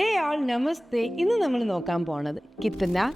ഹേ ആൾ നമസ്തേ ഇന്ന് നമ്മൾ നോക്കാൻ പോണത് കിത്തുന്ന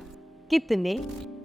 കിത്തിന്റെ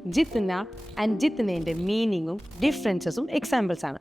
ജിത്തുന്ന ആൻഡ് ജിത്തുനേന്റെ മീനിങ്ങും ഡിഫറൻസസും എക്സാമ്പിൾസ് ആണ്.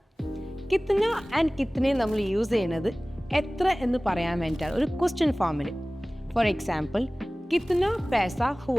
കിത്തുന്ന ആൻഡ് കിത്തിനെ നമ്മൾ യൂസ് ചെയ്യുന്നത് എത്ര എന്ന് പറയാൻ വേണ്ടിയിട്ടാണ്. ഒരു ക്വസ്റ്റ്യൻ ഫോമിൽ ഫോർ എക്സാമ്പിൾ കിത്തുന്ന പൈസ ഹുവ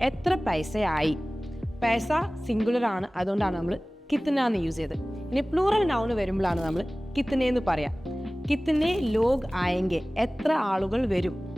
എത്ര പൈസയായി? പൈസ സിംഗുലർ ആണ്. അതുകൊണ്ടാണ് നമ്മൾ കിത്തുന്ന എന്ന് യൂസ് ചെയ്തത്. ഇനി പ്ലൂറൽ നൗണ് വരുമ്പോഴാണ് നമ്മൾ കിത്തുനെ എന്ന് പറയാം. കിത്തുനെ ലോഗ് ആയെങ്കിൽ എത്ര ആളുകൾ വരും?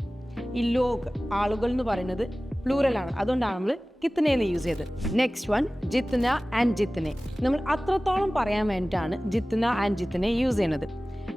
ഈ ലോഗ് ആളുകൾ എന്ന് പറയുന്നത് പ്ലൂറൽ ആണ്. അതുകൊണ്ടാണ് നമ്മൾ കിത്തനെ എന്ന് യൂസ് ചെയ്തത്. നെക്സ്റ്റ് വൺ ജിത്തന ആൻഡ് ജിത്തനെ നമ്മൾ അത്രത്തോളം പറയാൻ വേണ്ടിയിട്ടാണ് ജിത്തന ആൻഡ് ജിത്തനെ യൂസ് ചെയ്യുന്നത്.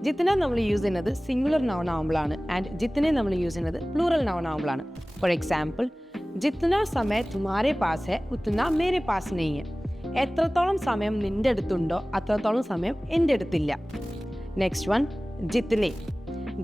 ജിത്തന നമ്മൾ യൂസ് ചെയ്യുന്നത് സിംഗുലർ നൗൺ ആവുമ്പോഴാണ് ആൻഡ് ജിത്തനെ നമ്മൾ യൂസ് ചെയ്യുന്നത് പ്ലൂറൽ നൗൺ ആവുമ്പോഴാണ്. ഫോർ എക്സാമ്പിൾ ജിത്തന സമയ തുമാരെ പാസ് ഹെ ഉത്തന മേരെ പാസ് നെയ്യ്. എത്രത്തോളം സമയം നിന്റെ അടുത്തുണ്ടോ അത്രത്തോളം സമയം എന്റെ അടുത്തില്ല. നെക്സ്റ്റ് വൺ ജിത്തനെ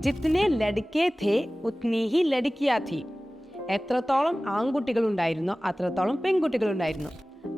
ജിത്തിനെ ലടുക്കെ ഥേ ഉത്നീ ഹി ലടുക്കിയാ ഥീ എത്രത്തോളം ആൺകുട്ടികളുണ്ടായിരുന്നോ അത്രത്തോളം പെൺകുട്ടികൾ ഉണ്ടായിരുന്നു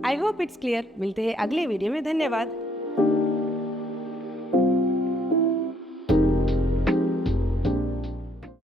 ഐ ഹോപ്പ് ഇറ്റ്സ് ക്ലിയർ മിൽത്തേ അഗ്ലേ വീഡിയോ മേ ധന്യവാദ്